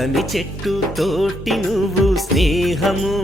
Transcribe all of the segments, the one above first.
పచ్చని చెట్టు తోటి నువ్వు స్నేహము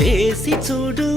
చేసి చూడు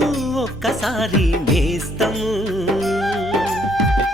ఒక్కసారి నేస్తము.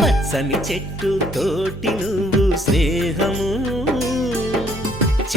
పచ్చని చెట్టు తోటి నువ్వు స్నేహము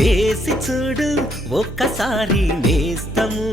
చేసి చూడు ఒక్కసారి నేస్తము.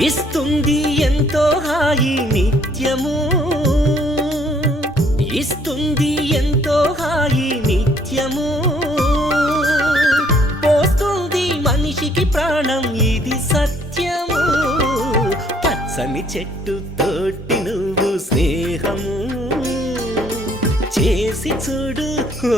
ఇస్తుంది ఎంతో హాయి నిత్యము. ఇస్తుంది ప్రాణం ఇది సత్యము. పచ్చని చెట్టు తోటి నువ్వు స్నేహము. చేసి చూడు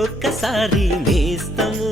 ఒక్కసారి నేస్తము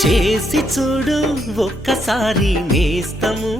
చేసి చూడు ఒక్కసారి నేస్తము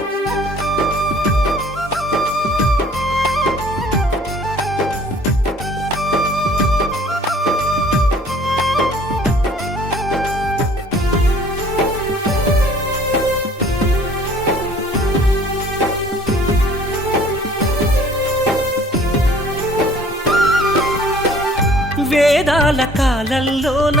వేదాల కాలంలోన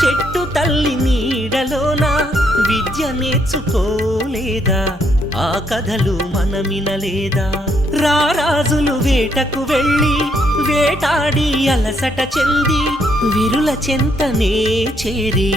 చెట్టు తల్లి నీడలోన విద్య నేర్చుకోలేదా ఆ కథలు మనమినలేదా? రారాజులు వేటకు వెళ్ళి వేటాడి అలసట చెంది విరుల చెంతనే చేరి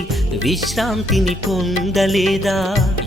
విశ్రాంతిని పొందలేదా?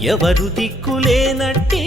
ఎవరు దిక్కులేనట్టి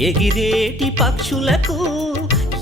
ఎగిరేటి పక్షులకు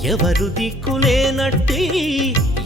ఎవరు దిక్కులేనట్టి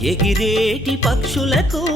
ఎగిరేటి పక్షులకు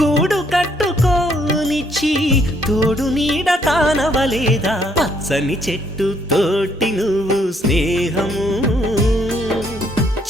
గూడు కట్టుకోనిచ్చి తోడు నీడ కానవలేదా పచ్చని చెట్టు తోటి నువ్వు స్నేహము.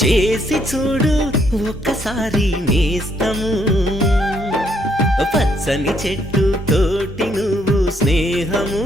చేసి చూడు ఒక్కసారి నేస్తము. పచ్చని చెట్టు తోటి నువ్వు స్నేహము.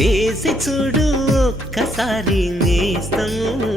చేసి చూడు ఒక్కసారి నేస్తాము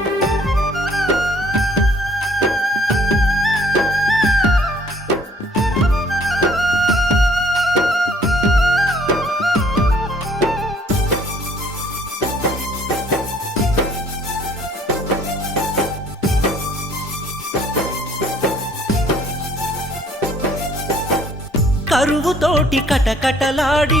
కరువుతోటి కటకటలాడి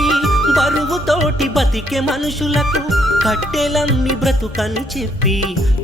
బరువుతోటి బతికే మనుషులకు కట్టెలన్ని బ్రతుకని చెప్పి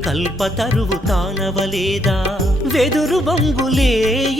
కల్ప తరువు తానవలేదా? వెదురు బొంగులే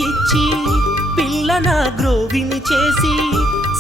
ఇచ్చి పిల్లన గ్రోవిని చేసి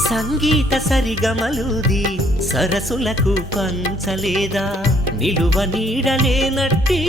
సంగీత సరిగమలుది సరసులకు పంచలేదా? నిలువ నీడలేనట్టి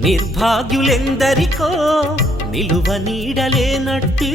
నిర్భాగ్యులెందరికో నిలువ నీడలేనట్టి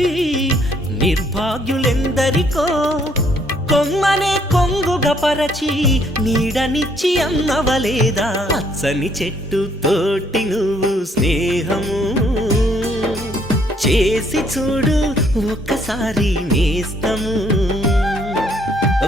నిర్భాగ్యులెందరికో? కొమ్మనే కొంగుగా పరచి నీడనిచ్చి అన్నవలేదా? పచ్చని చెట్టు తోటి నువ్వు స్నేహము. చేసి చూడు ఒక్కసారి నేస్తము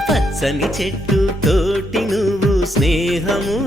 పచ్చని చెట్టు తోటి నువ్వు స్నేహము.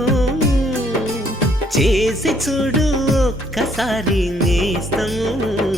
చేసి చూడు ఒక్కసారి నేస్తము